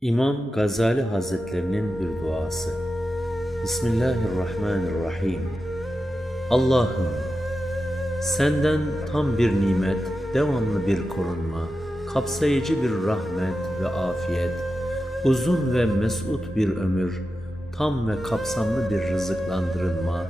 İmam Gazali Hazretlerinin bir duası. Bismillahirrahmanirrahim. Allah'ım senden tam bir nimet, devamlı bir korunma, kapsayıcı bir rahmet ve afiyet, uzun ve mesut bir ömür, tam ve kapsamlı bir rızıklandırılma,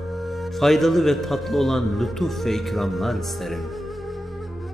faydalı ve tatlı olan lütuf ve ikramlar isterim.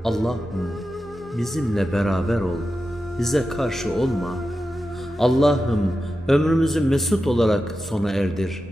Allah'ım bizimle beraber ol, bize karşı olma. Allah'ım ömrümüzü mesut olarak sona erdir.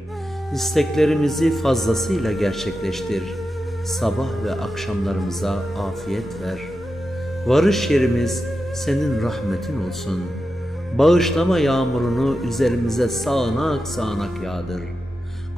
İsteklerimizi fazlasıyla gerçekleştir. Sabah ve akşamlarımıza afiyet ver. Varış yerimiz senin rahmetin olsun. Bağışlama yağmurunu üzerimize sağanak sağanak yağdır.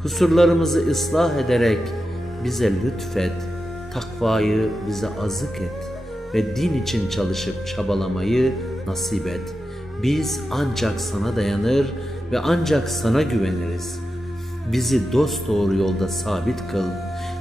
Kusurlarımızı ıslah ederek bize lütfet. Takvayı bize azık et ve din için çalışıp çabalamayı nasip et. Biz ancak sana dayanır ve ancak sana güveniriz. Bizi dost doğru yolda sabit kıl.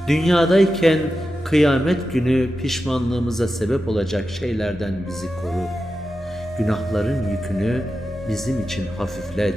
Dünyadayken kıyamet günü pişmanlığımıza sebep olacak şeylerden bizi koru. Günahların yükünü bizim için hafiflet.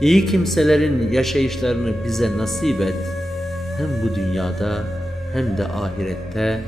İyi kimselerin yaşayışlarını bize nasip et. Hem bu dünyada hem de ahirette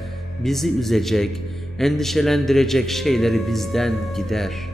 bizi üzecek, endişelendirecek şeyleri bizden gider.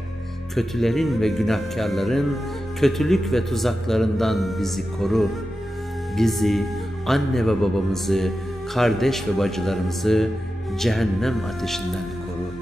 Kötülerin ve günahkarların kötülük ve tuzaklarından bizi koru. Bizi, anne ve babamızı, kardeş ve bacılarımızı cehennem ateşinden koru.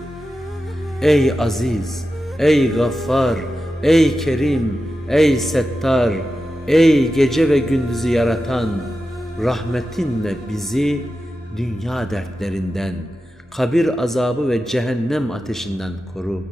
Ey aziz, ey gaffar, ey kerim, ey settar, ey gece ve gündüzü yaratan, rahmetinle bizi dünya dertlerinden, kabir azabı ve cehennem ateşinden koru.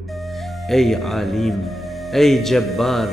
Ey alim, ey cebbar,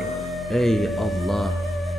ey Allah,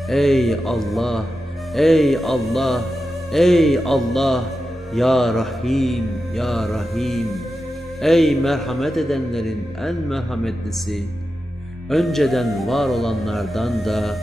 ey Allah, ey Allah, ey Allah, ya Rahim, ya Rahim. Ey merhamet edenlerin en merhametlisi, önceden var olanlardan da,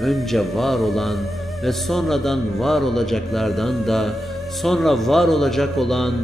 önce var olan ve sonradan var olacaklardan da, sonra var olacak olan,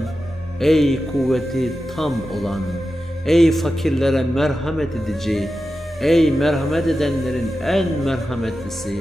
ey kuvveti tam olan, ey fakirlere merhamet edici, ey merhamet edenlerin en merhametlisi,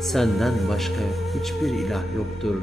senden başka hiçbir ilah yoktur.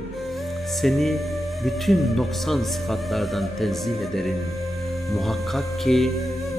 Seni bütün noksan sıfatlardan tenzih ederim. Muhakkak ki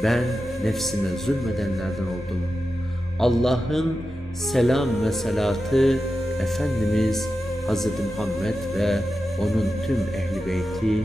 ben nefsime zulmedenlerden oldum. Allah'ın selam ve salatı Efendimiz Hz. Muhammed ve onun tüm ehli beyti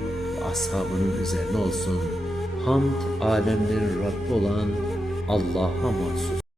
ashabının üzerine olsun. Hamd alemlerin Rabbi olan Allah'a mahsus.